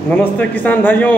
नमस्ते किसान भाइयों।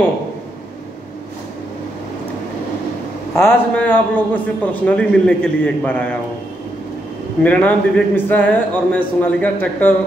आज मैं आप लोगों से पर्सनली मिलने के लिए एक बार आया हूँ। मेरा नाम विवेक मिश्रा है और मैं सोनालिका ट्रैक्टर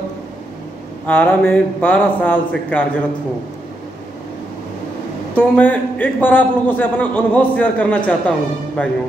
आरा में 12 साल से कार्यरत हूँ। तो मैं एक बार आप लोगों से अपना अनुभव शेयर करना चाहता हूँ, भाइयों।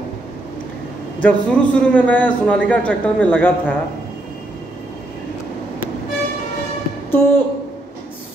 जब शुरू शुरू में मैं सोनालिका ट्रैक्टर में लगा था तो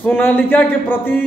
सोनालिका के प्रति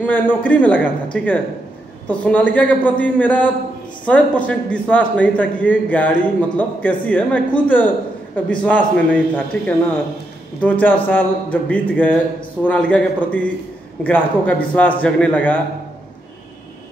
मैं नौकरी में लगा था, ठीक है? तो सोनालिका के प्रति मेरा सौ परसेंट विश्वास नहीं था कि ये गाड़ी मतलब कैसी है। मैं खुद विश्वास में नहीं था, ठीक है ना? दो चार साल जब बीत गए, सोनालिका के प्रति ग्राहकों का विश्वास जगने लगा।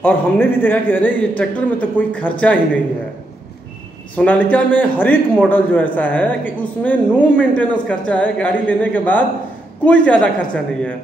और हमने भी देखा कि अरे, ये ट्रैक्टर में तो कोई खर्चा ही नहीं है। सोनालिका में हर एक मॉडल जो ऐसा है कि उसमें नो मेंटेनेंस खर्चा है। गाड़ी लेने के बाद कोई ज़्यादा खर्चा नहीं है।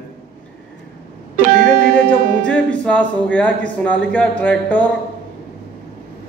तो धीरे धीरे जब मुझे विश्वास हो गया कि सोनालिका ट्रैक्टर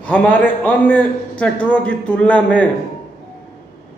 हमारे अन्य ट्रैक्टरों की तुलना में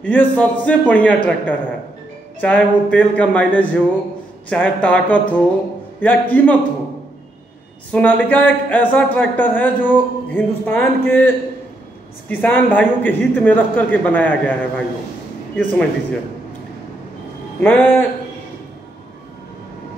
ये सबसे बढ़िया ट्रैक्टर है, चाहे वो तेल का माइलेज हो, चाहे ताकत हो या कीमत हो। सोनालिका एक ऐसा ट्रैक्टर है जो हिंदुस्तान के किसान भाइयों के हित में रख करके बनाया गया है भाइयों। ये समझ लीजिए। मैं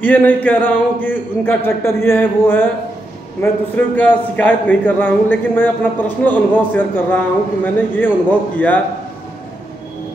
ये नहीं कह रहा हूँ कि उनका ट्रैक्टर ये है, वो है। मैं दूसरे का शिकायत नहीं कर रहा हूँ, लेकिन मैं अपना पर्सनल अनुभव शेयर कर रहा हूँ कि मैंने ये अनुभव किया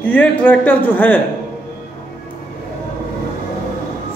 कि ये ट्रैक्टर जो है,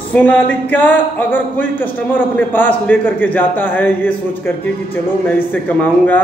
सोनालिका अगर कोई कस्टमर अपने पास लेकर के जाता है, ये सोच करके कि चलो मैं इससे कमाऊँगा,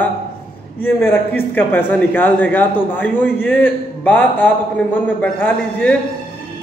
ये मेरा किस्त का पैसा निकाल देगा तो भाइयों, ये बात आप अपने मन में बैठा लीजिए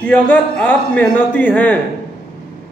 कि अगर आप मेहनती हैं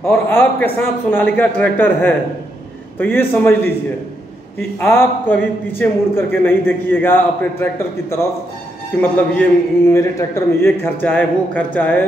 और आपके साथ सोनालिका ट्रैक्टर है तो ये समझ लीजिए कि आप कभी पीछे मुड़ करके नहीं देखिएगा अपने ट्रैक्टर की तरफ़ कि मतलब ये मेरे ट्रैक्टर में ये खर्चा है, वो खर्चा है,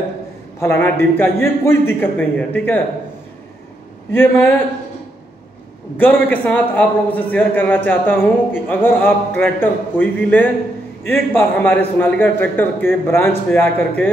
फलाना डिम का, ये कोई दिक्कत नहीं है, ठीक है? ये मैं गर्व के साथ आप लोगों से शेयर करना चाहता हूँ कि अगर आप ट्रैक्टर कोई भी लें, एक बार हमारे सोनालिका ट्रैक्टर के ब्रांच पे आ करके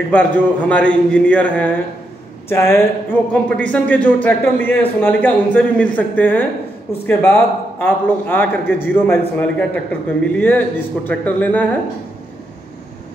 एक बार जो हमारे इंजीनियर हैं चाहे वो कंपटीशन के जो ट्रैक्टर लिए हैं, सोनालिका, उनसे भी मिल सकते हैं। उसके बाद आप लोग आ करके ज़ीरो माइल सोनालिका ट्रैक्टर पे मिलिए, जिसको ट्रैक्टर लेना है।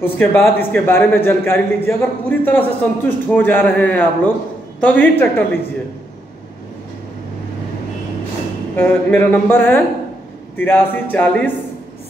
उसके बाद इसके बारे में जानकारी लीजिए। अगर पूरी तरह से संतुष्ट हो जा रहे हैं आप लोग, तभी ट्रैक्टर लीजिए। मेरा नंबर है तिरासी चालीस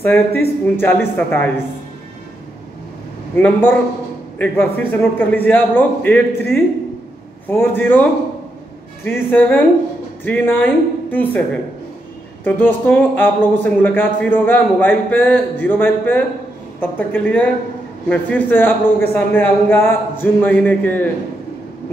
सैंतीस उनचालीस सत्ताईस। नंबर एक बार फिर से नोट कर लीजिए आप लोग eight three four zero three seven three nine two seven. तो दोस्तों, आप लोगों से मुलाकात फिर होगा मोबाइल पे, ज़ीरो माइल पे। तब तक के लिए मैं फिर से आप लोगों के सामने आऊँगा जून महीने के,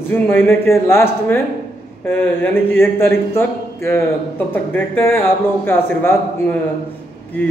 जून महीने के लास्ट में यानी कि एक तारीख तक तब तक देखते हैं। आप लोगों का आशीर्वाद की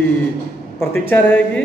प्रतीक्षा रहेगी।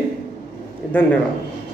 धन्यवाद।